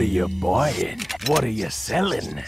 What are you buying? What are you selling?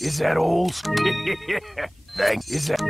Is that all? Thank. Is that?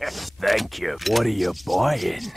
Thank you. What are you buying?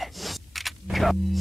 Come.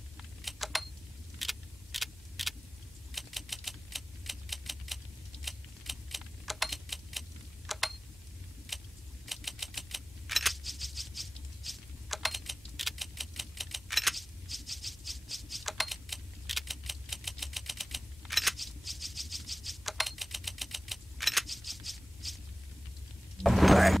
back.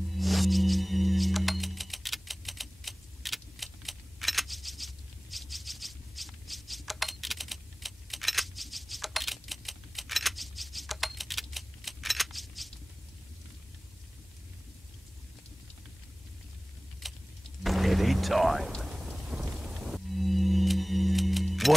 Anytime.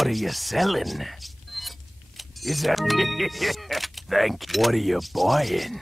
What are you selling? Is that... Thank you. What are you buying?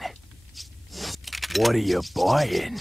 What are you buying?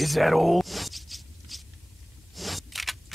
Is that all?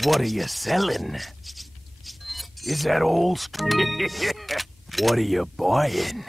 What are you selling? Is that all? what are you buying?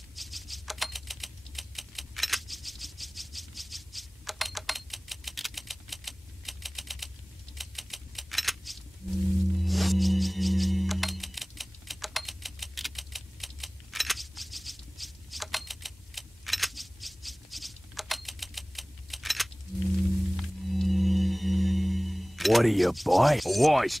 What are you buying? What?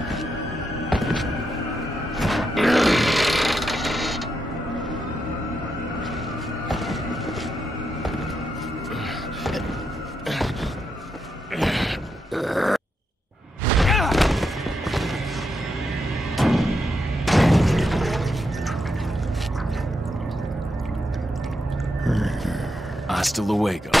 Hasta luego.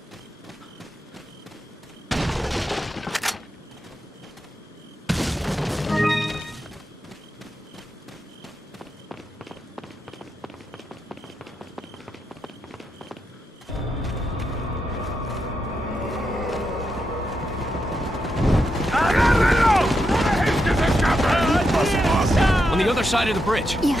Side of the bridge. Yeah.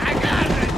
I got it!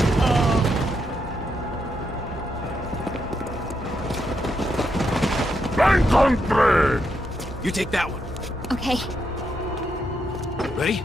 Uh, Encontré! You take that one. Okay. Ready?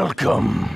Welcome.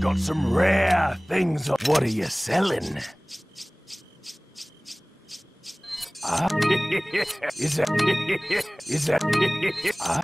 Got some rare things. What are you selling? Ah, is that? Is that? Ah,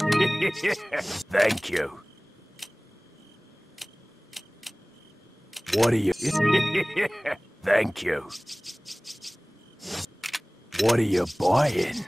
thank you. What are you? Thank you. What are you buying?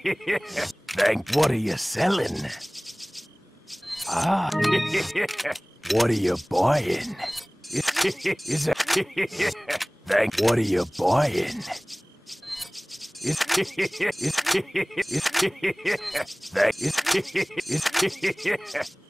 Thank. What are you selling? Ah. what are you buying? Is that? Thank. What are you buying?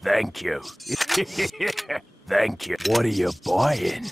Thank you. Thank you. What are you buying?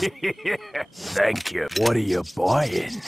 Thank you. What are you buying?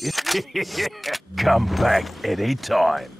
Come back anytime.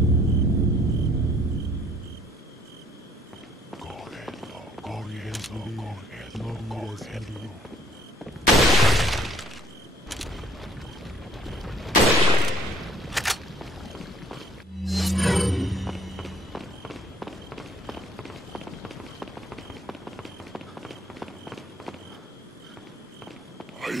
イ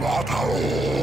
また会う。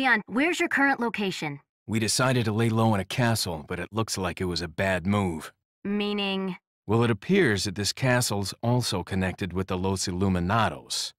Leon, where's your current location? We decided to lay low in a castle, but it looks like it was a bad move. Meaning... Well, it appears that this castle's also connected with the Los Illuminados.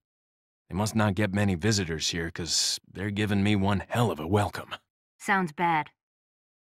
They must not get many visitors here, because they're giving me one hell of a welcome. Sounds bad.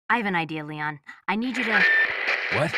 I have an idea, Leon. I need you to... What?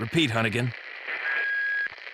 Repeat, Hunnigan.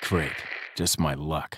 Great. Just my luck.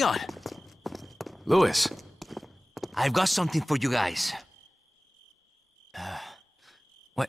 Leon, Louis, I've got something for you guys. Uh, what?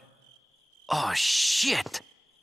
Oh, shit!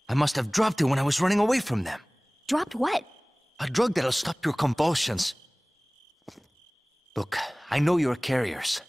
I must have dropped it when I was running away from them. Dropped what? A drug that'll stop your convulsions. Look, I know you're carriers.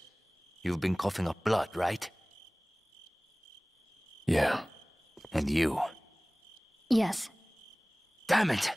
You've been coughing up blood, right? yeah. And you. Yes. Damn it!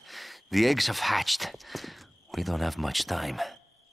The eggs have hatched. We don't have much time.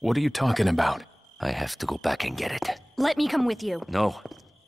What are you talking about? I have to go back and get it. Let me come with you. No,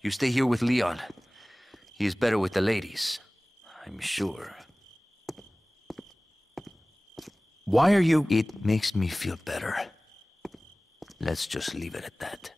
you stay here with Leon. He is better with the ladies. I'm sure. Why are you... It makes me feel better. Let's just leave it at that.